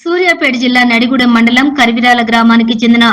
సూర్యాపేట జిల్లా నడిగూడెం మండలం కరివిరాల గ్రామానికి చెందిన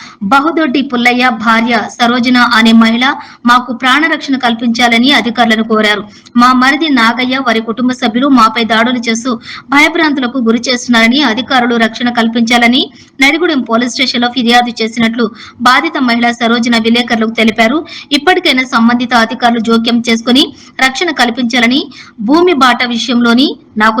బహుదొడ్డి పుల్లయ్య భార్య సరోజన అనే మహిళ మాకు ప్రాణరక్షణ కల్పించాలని అధికారులను కోరారు. మా మరిది నాగయ్య వారి కుటుంబ సభ్యులు మాపై దాడులు చేస్తూ భయభ్రాంతులకు గురి చేస్తున్నారని అధికారులు రక్షణ కల్పించాలని నడిగూడెం పోలీస్ స్టేషన్లో ఫిర్యాదు చేసినట్లు బాధిత మహిళ సరోజన విలేకరులకు తెలిపారు. ఇప్పటికైనా సంబంధిత అధికారులు జోక్యం చేసుకుని రక్షణ కల్పించాలని భూమి బాట విషయంలోని నాకు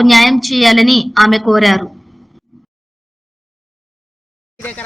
న్యాయం చేయాలని ఆమె కోరారు.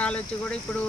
ఐదు వచ్చి కూడా ఇప్పుడు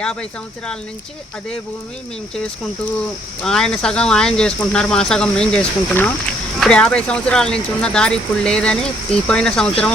యాభై సంవత్సరాల నుంచి అదే భూమి మేము చేసుకుంటూ ఆయన సగం ఆయన చేసుకుంటున్నారు మా సగం మేము చేసుకుంటున్నాం. ఇప్పుడు యాభై సంవత్సరాల నుంచి ఉన్న దారి ఇప్పుడు లేదని ఈ పోయిన సంవత్సరం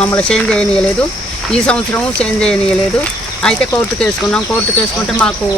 మమ్మల్ని చేంజ్ చేయనీయలేదు. ఈ సంవత్సరం చేంజ్ చేయనీయలేదు. అయితే కోర్టుకు వేసుకున్నాం కోర్టుకు వేసుకుంటే మాకు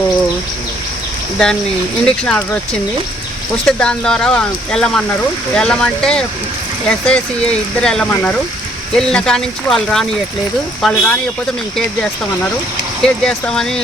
దాన్ని ఇండిక్షన్ ఆర్డర్ వచ్చింది. వస్తే దాని ద్వారా వెళ్ళమన్నారు. వెళ్ళమంటే ఎస్ఐ ఇద్దరు వెళ్ళమన్నారు. వెళ్ళిన కాడి నుంచి వాళ్ళు రానియట్లేదు. వాళ్ళు రానియకపోతే మేము కేసు చేస్తామన్నారు. కేసు చేస్తామని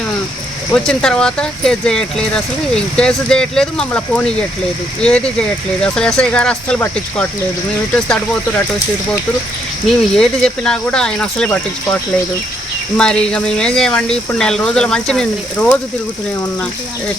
వచ్చిన తర్వాత కేసు చేయట్లేదు అసలు. కేసు చేయట్లేదు మమ్మల్ని ఫోన్ ఇవ్వట్లేదు ఏది చేయట్లేదు. అసలు ఎస్ఐ గారు అస్సలు పట్టించుకోవట్లేదు. మేము ఇటు వస్తే అడిపోతురు అటు వస్తే ఇటుపోతురు మేము ఏది చెప్పినా కూడా ఆయన అసలే పట్టించుకోవట్లేదు. మరి ఇక మేము చేయమండి? ఇప్పుడు నెల రోజుల మంచి నేను రోజు తిరుగుతూనే ఉన్నా.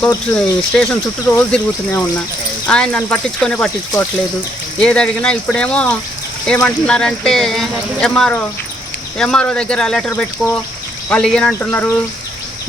కోర్టు స్టేషన్ చుట్టూ రోజు తిరుగుతూనే ఉన్నా. ఆయన నన్ను పట్టించుకొనే పట్టించుకోవట్లేదు. ఏది అడిగినా ఇప్పుడేమో ఏమంటున్నారంటే ఎంఆర్ఓ ఎంఆర్ఓ దగ్గర లెటర్ పెట్టుకో వాళ్ళు ఈయనంటున్నారు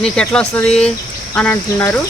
నీకు ఎట్లా వస్తుంది అని అంటున్నారు.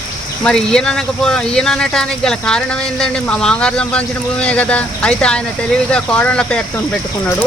మరి ఈయననకపో ఈయననటానికి గల కారణం ఏందండి? మా మామగారు సంపాదించిన భూమే కదా. అయితే ఆయన తెలివిగా కోడళ్ళ పేరుతో పెట్టుకున్నాడు.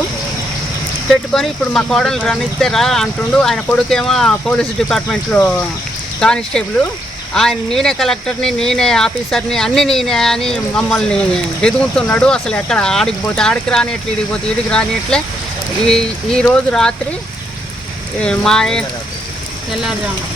పెట్టుకొని ఇప్పుడు మా కోడలు రా అంటుండు. ఆయన కొడుకేమో పోలీస్ డిపార్ట్మెంట్లో కానిస్టేబుల్. ఆయన నేనే కలెక్టర్ని నేనే ఆఫీసర్ని అన్ని నేనే అని మమ్మల్ని ఎదుగుతున్నాడు. అసలు ఎక్కడ ఆడికి పోతే ఆడికి రానిట్లు ఇడికి పోతే ఇడికి రానిట్లే ఈ ఈరోజు రాత్రి మా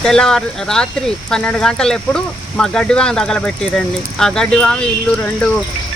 తెల్లవారు రాత్రి పన్నెండు గంటలు ఎప్పుడు మా గడ్డివామ తగలబెట్టిరండి. ఆ గడ్డివామ ఇల్లు రెండు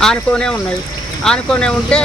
ఆనుకోనే ఉన్నాయి. ఆనుకోనే ఉంటే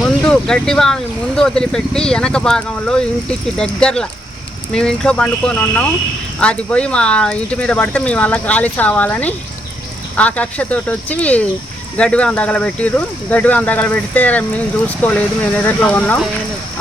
ముందు గడ్డివామి ముందు వదిలిపెట్టి వెనక భాగంలో ఇంటికి దగ్గరలో మేము ఇంట్లో పండుకొని ఉన్నాం. అది పోయి మా ఇంటి మీద పడితే మేము అలా గాలి చావాలని ఆ కక్షతోటి వచ్చి గడ్డివాం తగలబెట్టిరు గడ్డివాం తగలబెడితే మేము చూసుకోలేదు మేము ఎదురులో ఉన్నాం.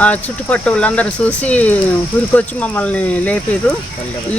ఆ చుట్టుపట్టు వాళ్ళందరూ చూసి ఉరికొచ్చి మమ్మల్ని లేపిరు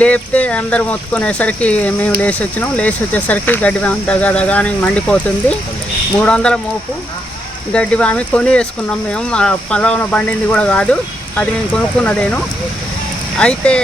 లేపితే అందరూ మొత్తుకునేసరికి మేము లేచి వచ్చినాం. లేచి వచ్చేసరికి గడ్డివాం దగా దగా అని మండిపోతుంది. మూడు వందల మోపు. గడ్డి బామి కొని వేసుకున్నాం మేము. మా పొలంలో బండింది కూడా కాదు. అది మేము కొనుక్కున్నదేను. అయితే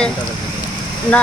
నా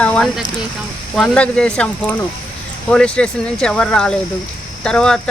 వందకు చేసాం ఫోను. పోలీస్ స్టేషన్ నుంచి ఎవరు రాలేదు. తర్వాత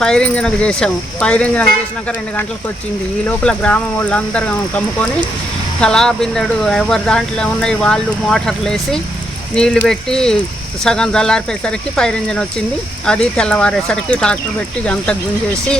ఫైర్ ఇంజన్కి చేసాము ఫైర్ ఇంజన్కి చేసినాక రెండు గంటలకు వచ్చింది. ఈ లోపల గ్రామం వాళ్ళందరూ కమ్ముకొని తలా బిందెడు ఎవరి దాంట్లో ఉన్నాయి వాళ్ళు మోటార్లు వేసి నీళ్ళు పెట్టి సగం చల్లారిపోయేసరికి ఫైర్ ఇంజిన్ వచ్చింది. అది తెల్లవారేసరికి ట్రాక్టర్ పెట్టి అంతా గుంజేసి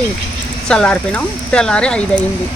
చల్లారిపోయినాం. తెల్లారి ఐదు అయింది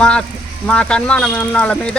మా మాకు అనుమానం ఉన్న వాళ్ళ మీద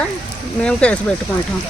మేము కేసు పెట్టుకుంటాం.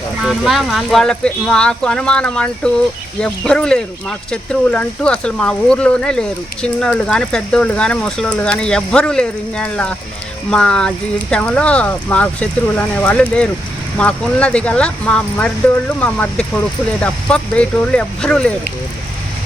వాళ్ళ. పే- మాకు అనుమానం అంటూ ఎవ్వరూ లేరు. మాకు శత్రువులు అంటూ అసలు మా ఊర్లోనే లేరు. చిన్నోళ్ళు కానీ పెద్దోళ్ళు కానీ ముసలోళ్ళు కానీ ఎవ్వరూ లేరు ఇన్నేళ్ళ. మా జీవితంలో మాకు శత్రువులు అనేవాళ్ళు లేరు. మాకున్నది గల మా మరిదోళ్ళు మా మరిది కొడుకులే తప్ప బయటోళ్ళు ఎవ్వరూ లేరు.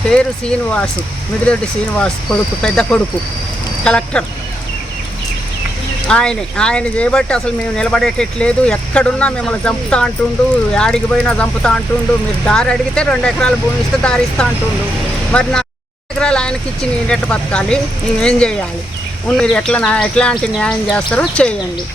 పేరు శ్రీనివాసు మిడిదొడ్డి శ్రీనివాసు కొడుకు పెద్ద కొడుకు కలెక్టర్. ఆయనే ఆయన చేయబట్టి అసలు మేము నిలబడేటట్లేదు. ఎక్కడున్నా మిమ్మల్ని చంపుతా అంటుండు యాడికి పోయినా చంపుతా అంటుండు. మీరు దారి అడిగితే రెండు ఎకరాల భూమి ఇస్తే దారి ఇస్తా అంటుండు. మరి నా ఎకరాలు ఆయనకి ఇచ్చి నేను ఎట్ట బతకాలి? మేమేం చేయాలి? మీరు ఎట్లా నా- ఎట్లాంటి న్యాయం చేస్తారో చేయండి.